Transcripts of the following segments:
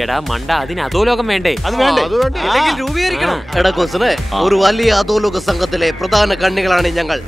എടാ മണ്ട അതിന് അധോലോകം വേണ്ടേ? അത് വേണ്ടേ? രൂപീകരിക്കണം. എടാ കൊസനെ ഒരു വലിയ അധോലോക സംഘത്തിലെ പ്രധാന കണ്ണികളാണ് ഞങ്ങൾ.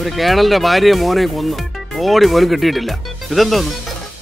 ഒരു കേണലിന്റെ ഭാര്യയെ മോനെ കൊന്നു. ഓടി പോലും കിട്ടിയിട്ടില്ല. ഇതെന്തോന്നു?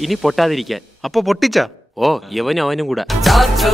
ഇനി പൊട്ടാതിരിക്കാൻ. അപ്പൊ പൊട്ടിച്ച? ഓ യവനും അവനും കൂടെ. ചാച്ചോ.